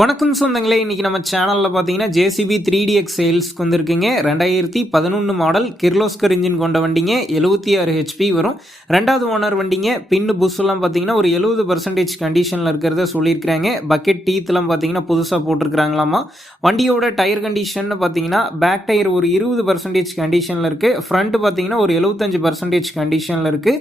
வணக்கம் சொந்தங்களே இன்றைக்கி நம்ம சேனலில் பார்த்தீங்கன்னா ஜேசிபி த்ரீ டிஎக்ஸ் சேல்ஸ்க்கு வந்திருக்குங்க. ரெண்டாயிரத்தி பதினொன்று மாடல் கிர்லோஸ்கர் இன்ஜின் கொண்ட வண்டிங்க. எழுபத்தி ஆறு ஹெச்பி வரும். ரெண்டாவது ஓனர் வண்டிங்க பின்னு புஷ்லாம் பார்த்தீங்கன்னா ஒரு எழுபது பர்சன்டேஜ் கண்டிஷனில் இருக்கிறத சொல்லியிருக்கிறாங்க. பக்கெட் டீத்லாம் பார்த்தீங்கன்னா புதுசாக போட்டிருக்கிறாங்களாமா. வண்டியோட டயர் கண்டிஷன் பார்த்தீங்கன்னா பேக் டயர் ஒரு இருபது பர்சன்டேஜ் கண்டிஷனில் இருக்குது ஃப்ரண்ட் பார்த்தீங்கன்னா ஒரு எழுபத்தஞ்சு பர்சன்டேஜ் கண்டிஷனில் இருக்குது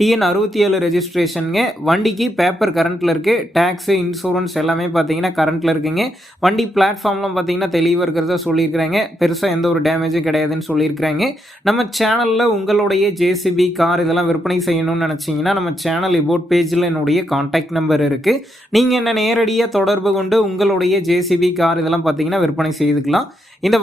டிஎன் அறுபத்தி ஏழு ரெஜிஸ்ட்ரேஷனுங்க வண்டிக்கு பேப்பர் கரண்ட்டில் இருக்குது டேக்ஸு இன்சூரன்ஸ் எல்லாமே பார்த்தீங்கன்னா கரண்ட்டில் இருக்குங்க. வண்டி பிளாட்ஃபார்ம்லாம் பார்த்தீங்கன்னா தெளிவாக இருக்கிறத சொல்லியிருக்கிறாங்க. பெருசாக எந்த ஒரு டேமேஜும் கிடையாதுன்னு சொல்லியிருக்கிறாங்க. நம்ம சேனலில் உங்களுடைய ஜேசிபி கார் இதெல்லாம் விற்பனை செய்யணும்னு நினச்சிங்கன்னா நம்ம சேனல் இபோட் பேஜில் என்னுடைய காண்டாக்ட் நம்பர் இருக்குது நீங்கள் என்ன நேரடியாக தொடர்பு கொண்டு உங்களுடைய ஜேசிபி கார் இதெல்லாம் பார்த்தீங்கன்னா விற்பனை செய்துக்கலாம். இந்த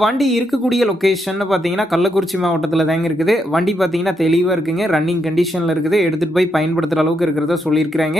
வண்டி இருக்கக்கூடிய லொக்கேஷன் பார்த்தீங்கன்னா கள்ளக்குறிச்சி மாவட்டத்தில் தாங்க இருக்குது. வண்டி பார்த்தீங்கன்னா தெளிவாக இருக்குங்க. ரன்னிங் கண்டிஷனில் இருக்குது. எடுத்துகிட்டு போய் பயன்படுத்துகிற அளவுக்கு இருக்கிறத சொல்லியிருக்கிறாங்க.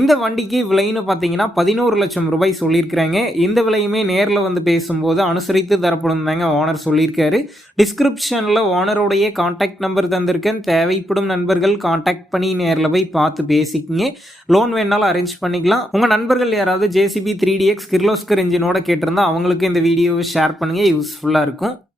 இந்த வண்டிக்கு விலைன்னு பார்த்தீங்கன்னா பதினோரு லட்சம் ரூபாய் சொல்லியிருக்கிறாங்க. இந்த விலையுமே நேரில் வந்து பேசும்போது அனுசரித்து தரப்படும் தாங்க ஓனர் சொல்லியிருக்காரு. டிஸ்கிரிப்ஷனில் ஓனருடைய காண்டாக்ட் நம்பர் தந்திருக்கேன். தேவைப்படும் நண்பர்கள் காண்டாக்ட் பண்ணி நேரில் போய் பார்த்து பேசிக்கிங்க. லோன் வேணாலும் அரேஞ்ச் பண்ணிக்கலாம். உங்கள் நண்பர்கள் யாராவது ஜேசிபி த்ரீ டிஎக்ஸ் கிர்லோஸ்கர் இன்ஜினோட கேட்டிருந்தா அவங்களுக்கு இந்த வீடியோவை ஷேர் பண்ணுங்கள் யூஸ்ஃபுல்லாக இருக்கும்.